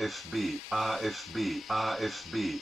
RFB, RFB, RFB.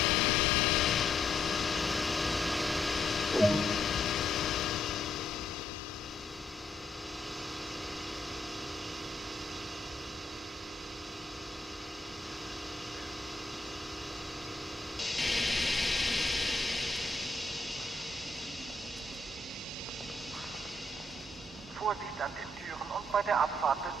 An den Türen und bei der Abfahrt des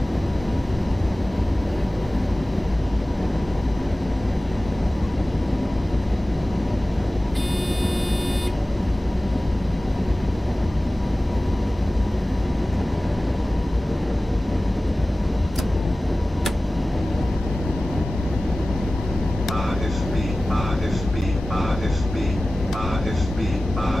uh,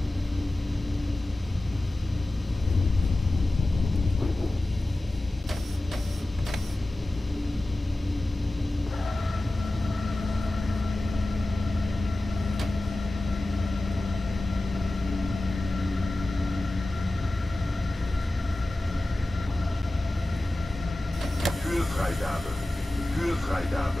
Freigabe.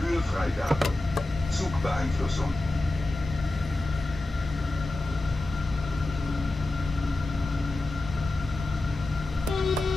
Kühlfreigabe. Zugbeeinflussung. Thank